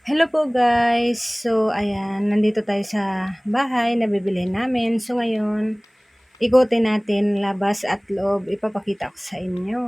Hello po guys. So ayan, nandito tayo sa bahay na bibilhin namin. So ngayon, ikutin natin labas at loob. Ipapakita ko sa inyo.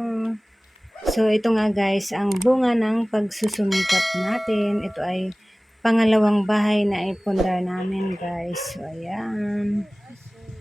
So ito nga guys, ang bunga ng pagsusumikap natin. Ito ay pangalawang bahay na ipundar namin guys. So ayan.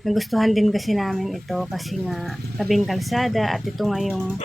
Nagustuhan din kasi namin ito kasi nga tabing kalsada at ito nga yung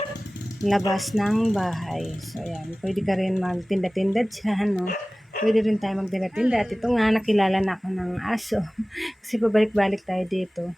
labas ng bahay. So, ayan. Pwede ka rin magtinda-tinda dyan, no? Pwede rin tayo magtinda-tinda. At ito nga, nakilala na ako ng aso. Kasi pabalik-balik tayo dito.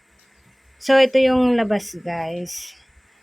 So, ito yung labas, guys.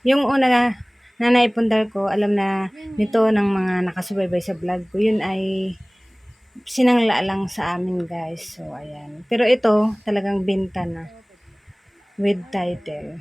Yung una na naipundar ko, alam na nito ng mga nakasubaybay sa vlog ko, yun ay sinangla lang sa amin, guys. So, ayan. Pero ito, talagang binta na. With title.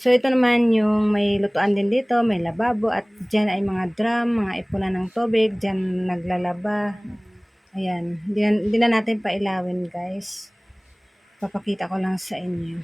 So, ito naman yung may lutuan din dito, may lababo, at dyan ay mga drum, mga ipunan ng tubig, dyan naglalaba. Ayan, hindi na, na natin pailawin guys. Papakita ko lang sa inyo.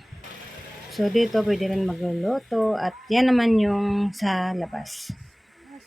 So, dito pwede rin magluluto, at yan naman yung sa labas,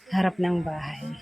harap ng bahay.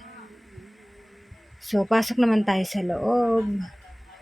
So, pasok naman tayo sa loob.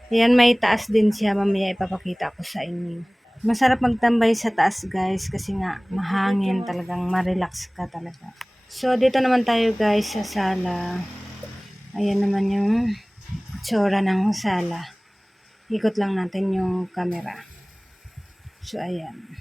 Ayan, may taas din siya, mamaya ipapakita ko sa inyo. Masarap magtambay sa taas guys kasi nga mahangin talagang ma-relax ka talaga. So dito naman tayo guys sa sala. Ayan naman yung tsura ng sala. Ikot lang natin yung camera. So ayan.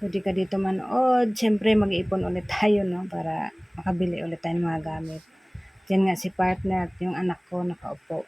Pwede ka dito manood. Siyempre mag-iipon ulit tayo no para makabili ulit tayo ng mga gamit. Diyan nga si partner at yung anak ko nakaupo.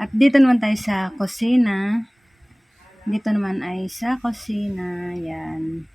At dito naman tayo sa kusina. Dito naman ay sa kusina. Yan.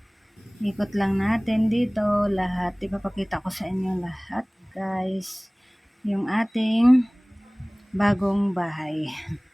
Ikot lang natin dito. Lahat. Ipapakita ko sa inyo lahat, guys. Yung ating bagong bahay.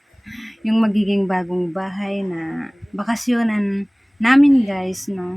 yung magiging bagong bahay na bakasyonan namin, guys, no?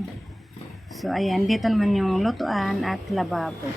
So, ayan. Dito naman yung lutuan at lababo.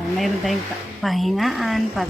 Yan. Mayroon tayong pahingaan pag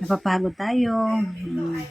napapagod tayo,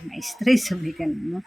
ma-stress, sabi ka no?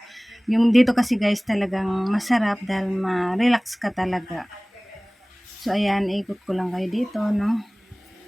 Yung dito kasi guys talagang masarap dahil ma-relax ka talaga. So ayan, ikot ko lang kayo dito, no?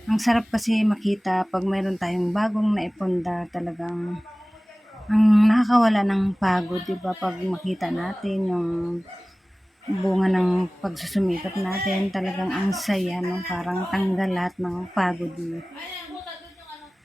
Ang sarap kasi makita pag mayroon tayong bagong naipunda talagang ang nakakawala ng pagod, di ba? Pag makita natin yung bunga ng pagsusumikap natin, talagang ang saya, no? Parang tanggal lahat ng pagod mo.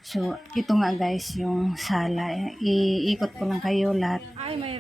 So, ito nga guys, yung sala. Iikot ko lang kayo lahat.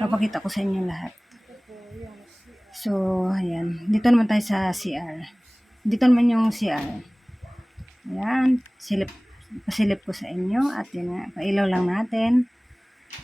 Papakita ko sa inyo lahat. So, ayan. Dito naman tayo sa CR. Dito naman yung CR. Ayan. Silip, pasilip ko sa inyo. At yun nga, pailaw lang natin.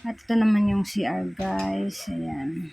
At ito naman yung CR guys. Ayan.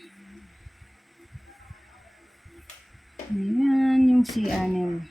Ayan yung CR nila.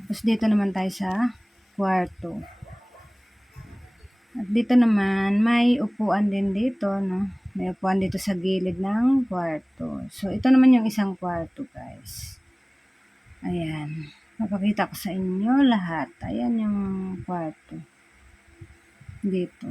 Tapos dito naman tayo sa kwarto. At dito naman, may upuan din dito, no? May upuan dito sa gilid ng kwarto. So, ito naman yung isang kwarto, guys. Ayan. Papakita ko sa inyo lahat. Ayan yung kwarto. Dito.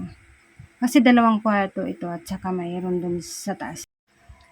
Kasi dalawang kwarto ito at saka mayroon dun sa taas.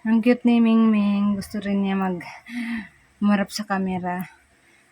Ang cute ni Ming Ming. Gusto rin niya mag umarap sa camera.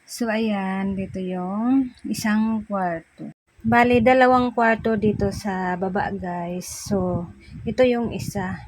So, ayan. Dito yung isang kwarto. Bali, dalawang kwarto dito sa baba, guys. So, ito yung isa.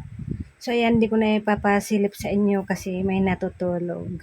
So, ayan, di ko na ipapasilip sa inyo kasi may natutulog.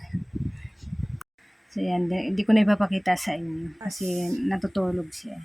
So, ayan, di, di ko na ipapakita sa inyo kasi natutulog siya.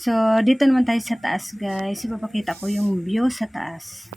So, dito naman tayo sa taas, guys. Ipapakita ko yung view sa taas.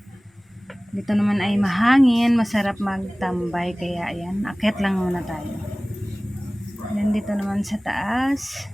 Dito naman ay mahangin, masarap magtambay, kaya ayan, akit lang muna tayo. Ayan, dito naman sa taas.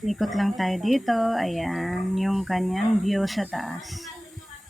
Ikot lang tayo dito. Ayan, yung kanyang view sa taas.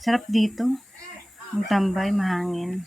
Sarap dito. Magtambay, mahangin.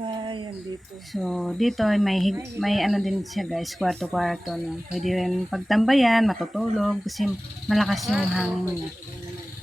Ayan dito. So, dito ay may, may ano din siya guys, kwarto-kwarto. No? Pwede rin pagtambayan, matutulog, kasi malakas yung hangin niya.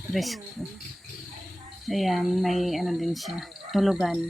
Presko. Ayan, may ano din siya, tulugan.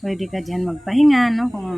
Pwede ka dyan magpahinga, no? Kung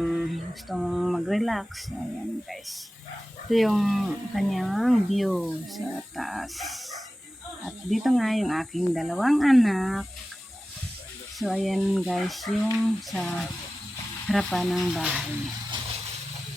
gusto mong mag-relax. Ayan guys. Ito yung kanyang view sa taas. At dito nga yung aking dalawang anak. So, ayan guys, yung sa harapan ng bahay.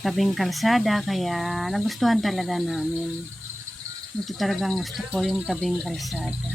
tabing kalsada kaya nagustuhan talaga namin. Ito talagang gusto ko yung tabing kalsada.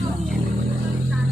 So, ayan.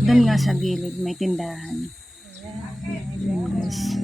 Doon nga sa gilid may tindahan. Ayan guys.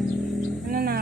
Ano na?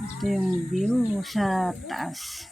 Ito yung view sa taas.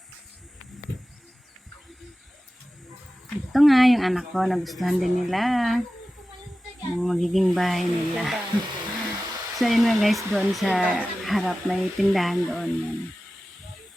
Ito nga yung anak ko, nagustuhan din nila. Yung magiging bahay nila. so, yun nga guys, doon sa harap may tindahan doon.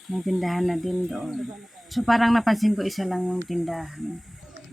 May tindahan na din doon. So, parang napansin ko isa lang yung tindahan.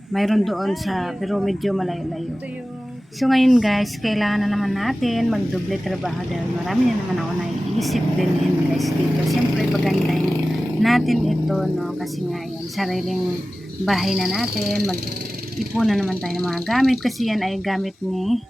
Mayroon doon sa, pero medyo malayo-layo. Ito yung So ngayon guys, kailangan na naman natin magdoble trabaho dahil marami na naman ako naiisip din guys dito. Siyempre pagandahin natin ito no kasi nga yan, sariling bahay na natin. Mag-ipon na naman tayo ng mga gamit kasi yan ay gamit ni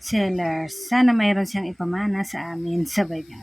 sellers. Sana mayroon siyang ipamana sa amin. Sabay ka.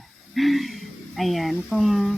Ayan, kung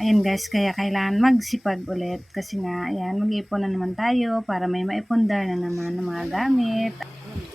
Ayan guys, kaya kailangan magsipag ulit kasi nga, ayan, mag-ipon na naman tayo para may maipundar na naman ng mga gamit.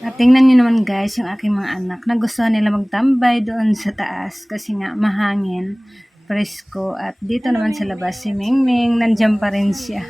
At tingnan nyo naman guys, yung aking mga anak, nagustuhan nila magtambay doon sa taas kasi nga mahangin, presko. At dito naman sa labas si Mingming, nandyan pa rin siya.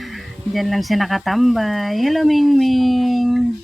Diyan lang siya nakatambay. Hello Mingming!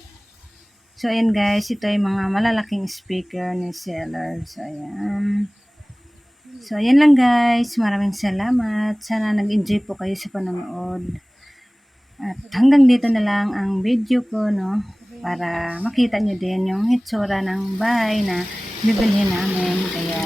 So ayan guys, ito ay mga malalaking speaker ni seller. So ayan. So ayan lang guys, maraming salamat. Sana nag-enjoy po kayo sa panonood. At hanggang dito na lang ang video ko, no? Para makita nyo din yung hitsura ng bahay na bibilhin namin. Kaya,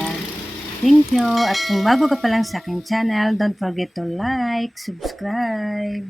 thank you. At kung bago ka pa lang sa aking channel, don't forget to like, subscribe.